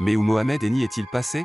Mais où Mohamed Eni est-il passé?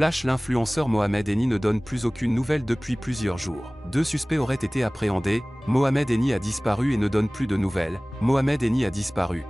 Flash l'influenceur Mohamed Eni ne donne plus aucune nouvelle depuis plusieurs jours. Deux suspects auraient été appréhendés, Mohamed Eni a disparu et ne donne plus de nouvelles, Mohamed Eni a disparu.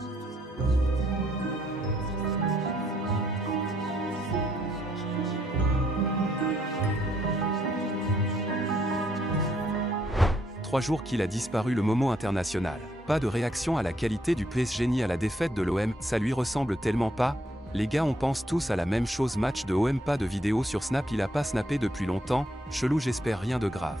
Trois jours qu'il a disparu le moment international. Pas de réaction à la qualité du PSG ni à la défaite de l'OM, ça lui ressemble tellement pas. Les gars on pense tous à la même chose match de OM pas de vidéo sur Snap il a pas snappé depuis longtemps, chelou j'espère rien de grave.